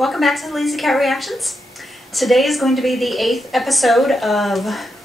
Welcome back to the Lazy Cat Reactions. Today is going to be the eighth episode of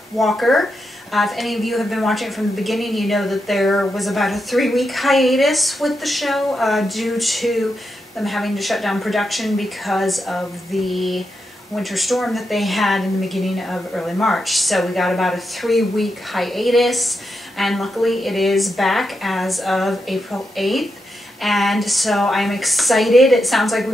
Walker. Uh, if any of you have been watching from the beginning, you know that there was about a three-week hiatus with the show uh, due to them having to shut down production because of the winter storm that they had in the beginning of early March. So we got about a three-week hiatus, and luckily it is back as of April 8th. And so I'm excited. It sounds like we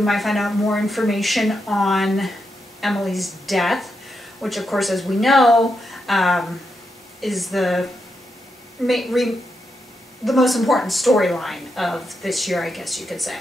might find out more information on Emily's death, which of course, as we know, um, is the the most important storyline of this year, I guess you could say.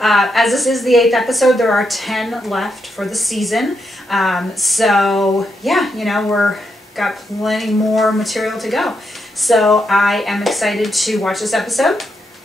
Uh, as this is the eighth episode, there are 10 left for the season. Um, so yeah, you know, we're got plenty more material to go. So I am excited to watch this episode.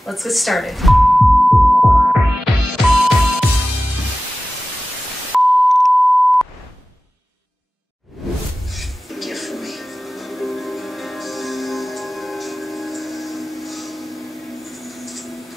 Let's get started.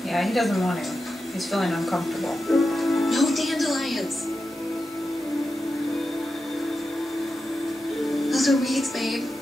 Yeah, he doesn't want to. He's feeling uncomfortable. No dandelions. Those are weeds, babe.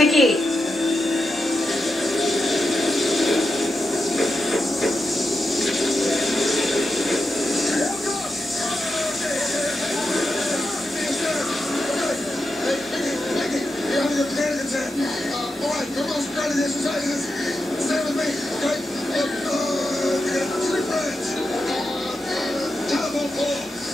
Power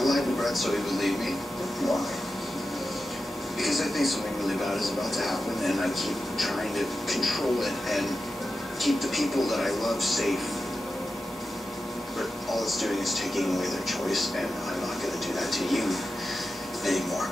I lied to Brett so he would leave me. Why? Because I think something really bad is about to happen and I keep trying to control it and keep the people that I love safe. But all it's doing is taking away their choice and I'm not going to do that to you anymore.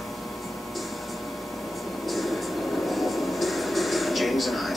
James and I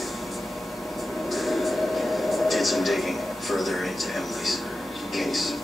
did some digging further into Emily's case.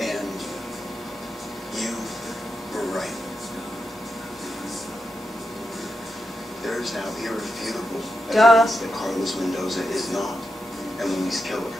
And you were right. Is now irrefutable Duh. that Carlos Mendoza is not Emily's killer.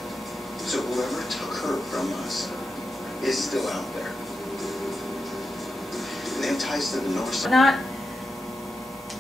So whoever took her from us is still out there. And they have ties to the north side. Not.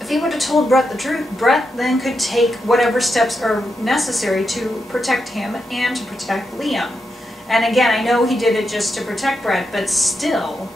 If he would have told Brett the truth, Brett then could take whatever steps are necessary to protect him and to protect Liam. And again, I know he did it just to protect Brett, but still,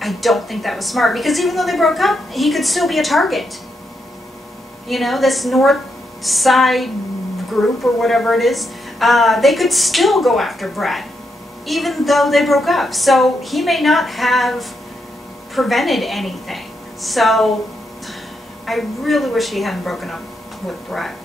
I don't think that was smart because even though they broke up, he could still be a target. You know, this North Side group or whatever it is, uh, they could still go after Brett, even though they broke up. So he may not have prevented anything. So I really wish he hadn't broken up with Brett.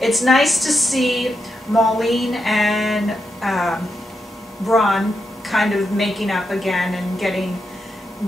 It's nice to see Maureen and um, Braun kind of making up again and getting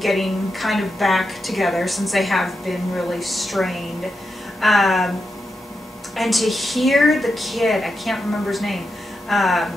getting kind of back together since they have been really strained. Um, and to hear the kid, I can't remember his name, um,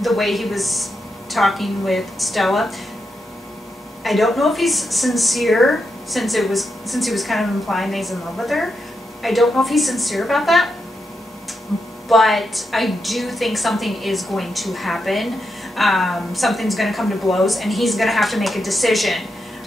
the way he was talking with Stella, I don't know if he's sincere since it was since he was kind of implying that he's in love with her. I don't know if he's sincere about that, but I do think something is going to happen. Um, something's going to come to blows, and he's going to have to make a decision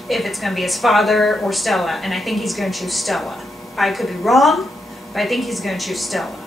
if it's going to be his father or Stella. And I think he's going to choose Stella. I could be wrong, but I think he's going to choose Stella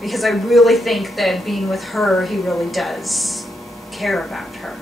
because I really think that being with her, he really does care about her.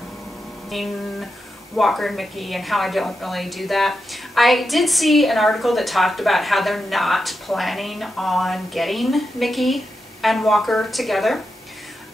In Walker and Micki and how I don't really do that. I did see an article that talked about how they're not planning on getting Micki and Walker together.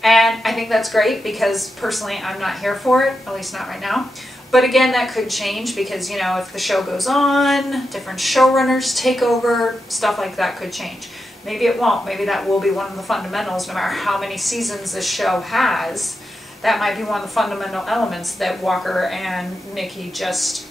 And I think that's great because personally I'm not here for it, at least not right now. But again, that could change because, you know, if the show goes on, different showrunners take over, stuff like that could change. Maybe it won't. Maybe that will be one of the fundamentals, no matter how many seasons this show has. That might be one of the fundamental elements that Walker and Micki just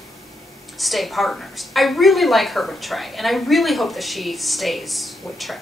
stay partners. I really like her with Trey, and I really hope that she stays with Trey.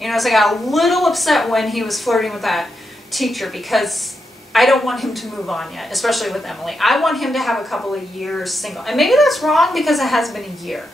You know, so I got a little upset when he was flirting with that teacher because I don't want him to move on yet, especially with Emily. I want him to have a couple of years single. And maybe that's wrong because it has been a year.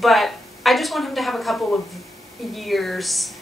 But I just want him to have a couple of years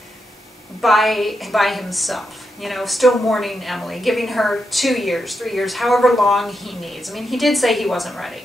by by himself. You know, still mourning Emily, giving her two years, three years, however long he needs. I mean, he did say he wasn't ready.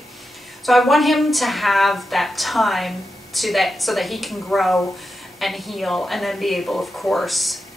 So I want him to have that time to that so that he can grow and heal and then be able, of course,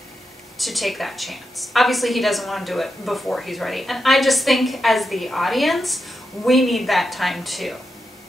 to take that chance. Obviously, he doesn't want to do it before he's ready. And I just think as the audience, we need that time too.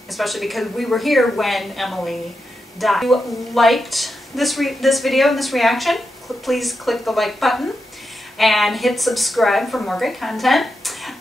Especially because we were here when Emily died. If you liked this, this video and this reaction, cl please click the like button and hit subscribe for more great content.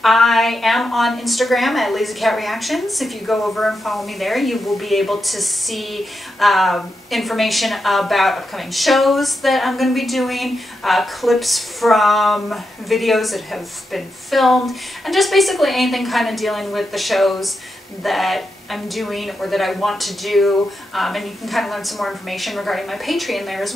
I am on Instagram at LazyCat Reactions. If you go over and follow me there, you will be able to see um, information about upcoming shows that I'm going to be doing, uh, clips from videos that have been filmed, and just basically anything kind of dealing with the shows that I'm doing or that I want to do. Um, and you can kind of learn some more information regarding my Patreon there as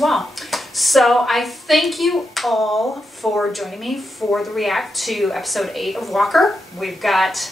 well. So I thank you all for joining me for the react to episode 8 of Walker. We've got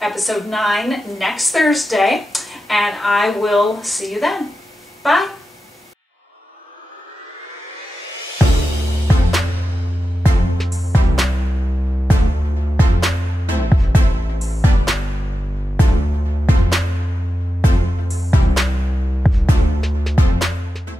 episode 9 next Thursday, and I will see you then. Bye.